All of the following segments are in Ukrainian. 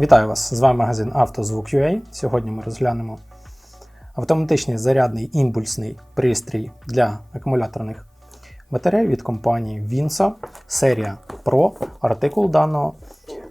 Вітаю вас! З вами магазин «Автозвук.UA». Сьогодні ми розглянемо автоматичний зарядний імпульсний пристрій для акумуляторних батарей від компанії Vinsa, серія Pro. Артикул даного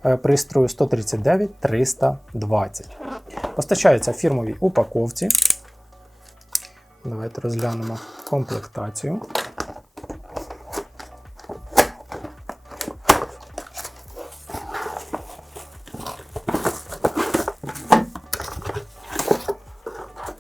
е, пристрою 139320. Постачається в фірмовій упаковці. Давайте розглянемо комплектацію.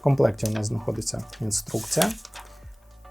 Комплекті у нас знаходиться інструкція,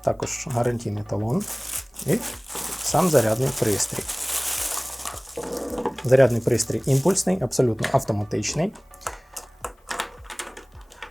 також гарантійний талон і сам зарядний пристрій. Зарядний пристрій імпульсний, абсолютно автоматичний.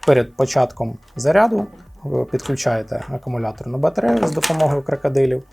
Перед початком заряду ви підключаєте акумуляторну батарею з допомогою крокодилів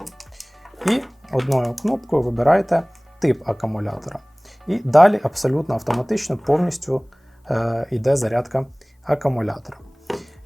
і одною кнопкою вибираєте тип акумулятора. І далі абсолютно автоматично повністю е, йде зарядка акумулятора.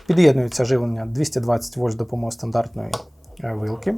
Під'єднується живлення 220 вольт з допомогою стандартної е, вилки.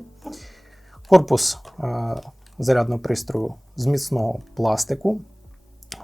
Корпус е, зарядного пристрою з міцного пластику.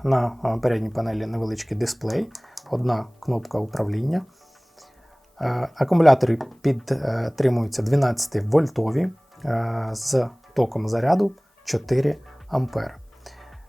На е, передній панелі невеличкий дисплей, одна кнопка управління. Акумулятори підтримуються 12 вольтові з током заряду 4 А.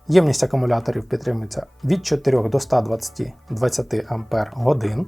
Ємність акумуляторів підтримується від 4 до 120 20 Ампер годин.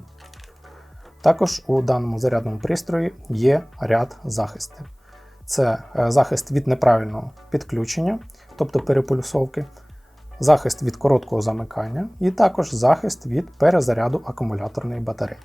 Також у даному зарядному пристрої є ряд захистів. Це е, захист від неправильного підключення, тобто перепульсовки, захист від короткого замикання, і також захист від перезаряду акумуляторної батареї.